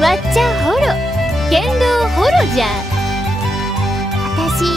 わっちゃホロ。剣道ホロじゃ。私新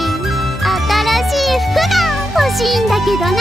しい服が欲しいんだけどな。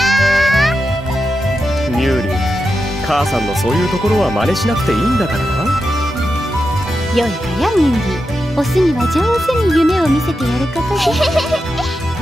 ミューリ母さんのそういうところは真似しなくていいんだからな。よいかやミューリオスには上手に夢を見せてやることで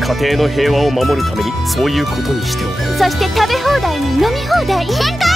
家庭の平和を守るためにそういうことにしておくそして食べ放題に飲み放題。変態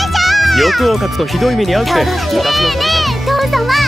欲をかくとひどい目に遭うって。昔のねえ父様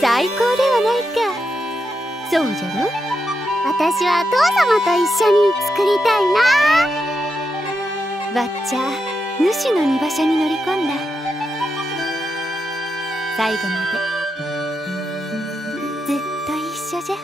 最高ではないか。そうじゃろ？私は父様と一緒に作りたいな。わっちゃ主の荷馬車に乗り込んだ。最後まで。ずっと一緒じゃ。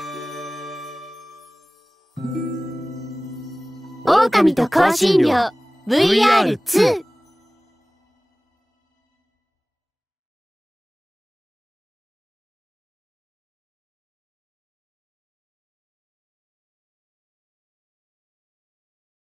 狼と香辛料。VR2